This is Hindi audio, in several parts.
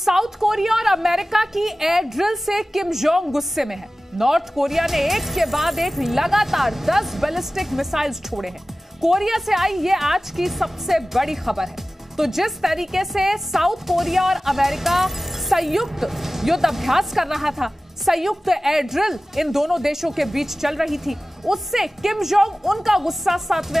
साउथ कोरिया और अमेरिका की एयर ड्रिल से किम जोंग गुस्से में है। नॉर्थ कोरिया ने एक के बाद एक लगातार 10 बैलिस्टिक मिसाइल्स छोड़े हैं। कोरिया से आई ये आज की सबसे बड़ी खबर है। तो जिस तरीके से साउथ कोरिया और अमेरिका संयुक्त युद्ध अभ्यास कर रहा था संयुक्त एयर ड्रिल इन दोनों देशों के बीच चल रही थी। उससे किम जोंग उनका गुस्सा सातवें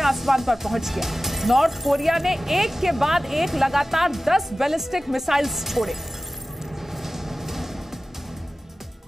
आसमान पर पहुँच गया। नॉर्थ कोरिया ने एक के बाद एक लगातार 10 बैलिस्टिक मिसाइल्स छोड़े।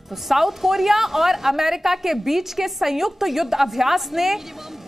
तो साउथ कोरिया और अमेरिका के बीच के संयुक्त युद्ध अभ्यास ने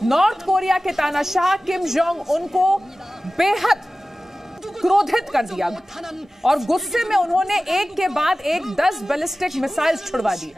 नॉर्थ कोरिया के तानाशाह किम जोंग उनको बेहद क्रोधित कर दिया। और गुस्से में उन्होंने एक के बाद एक दस बैलिस्टिक मिसाइल्स छुड़वा दी।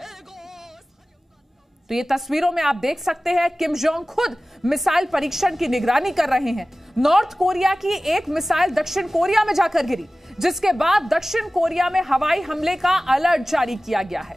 तो ये तस्वीरों में आप देख सकते हैं किम जोंग खुद मिसाइल परीक्षण की निगरानी कर रहे हैं। नॉर्थ कोरिया की एक मिसाइल दक्षिण कोरिया में जाकर गिरी, जिसके बाद दक्षिण कोरिया में हवाई हमले का अलर्ट जारी किया गया है।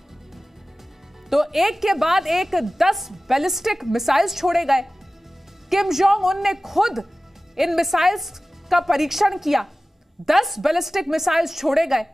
तो एक के बाद एक दस बैलिस्टिक मिसाइल्स छोड़े गए। किम जोंग उन ने खुद इन मिसाइल्स का परीक्षण किया। दस बैलिस्टिक मिसाइल छोड़े गए।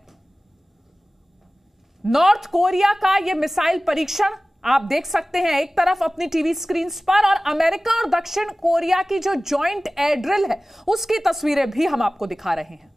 नॉर्थ कोरिया का यह मिसाइल परीक्षण, आप देख सकते हैं, एक तरफ़ अपनी टीवी स्क्रीन पर और अमेरिका और दक्षिण कोरिया की जो ज्वाइंट एयर ड्रिल है, उसकी तस्वीरें भी हम आपको दिखा रहे हैं।